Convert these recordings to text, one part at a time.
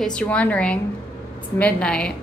case you're wondering, it's midnight,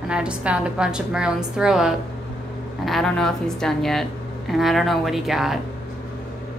and I just found a bunch of Merlin's throw up, and I don't know if he's done yet, and I don't know what he got.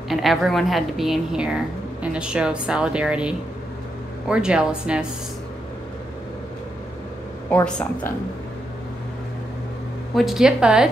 And everyone had to be in here in a show of solidarity or jealousness or something. What'd you get, bud?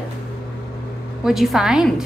What'd you find?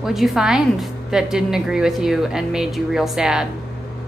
What'd you find that didn't agree with you and made you real sad?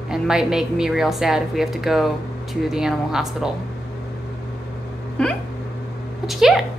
And might make me real sad if we have to go to the animal hospital. Hmm? What'd you get?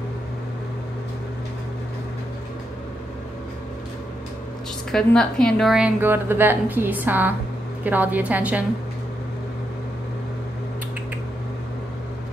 Just couldn't let Pandorian go to the vet in peace, huh? Get all the attention.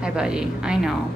Hi, buddy. I know.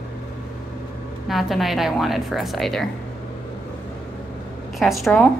Not the night I wanted for us either. Kestrel?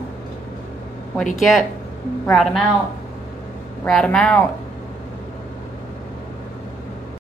What'd he get? Rat him out rat him out.